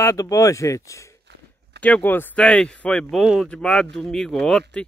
Lado bom, gente. Que eu gostei, foi bom demais domingo ontem.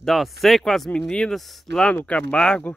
Dancei com as meninas lá no Camargo.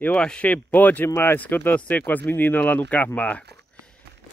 Eu achei bom demais que eu dancei com as meninas lá no Camargo.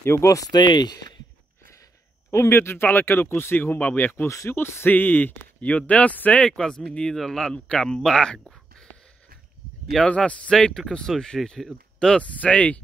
Eu gostei. O Milton fala que eu não consigo arrumar mulher. Consigo sim. E eu dancei com as meninas lá no Camargo. E elas aceitam que eu sou jeito. Eu dancei.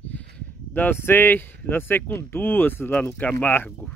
Dancei, dancei com duas lá no Camargo.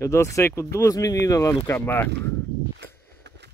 Eu dancei com duas meninas lá no Camargo.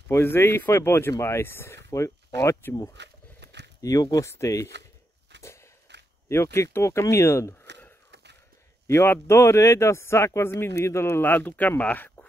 Pois aí foi bom demais. Foi ótimo. E eu gostei. Eu que estou caminhando. E eu adorei dançar com as meninas lá do Camargo.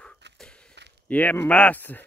E é massa.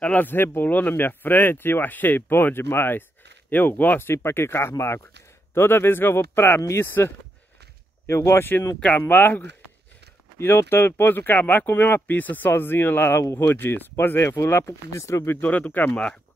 Elas rebolou na minha frente eu achei bom demais. Eu gosto de ir para aquele Camargo. Toda vez que eu vou pra missa, eu gosto de ir no Camargo e não depois do Camargo comer uma pizza sozinho lá, o rodízio. Pois é, eu fui lá pro distribuidora do Camargo.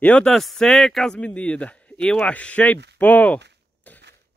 Eu dancei com as meninas. Eu achei bom.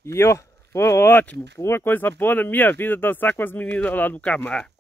E eu, foi ótimo. Uma coisa boa na minha vida dançar com as meninas lá do Camargo.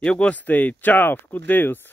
Eu gostei. Tchau. Com Deus.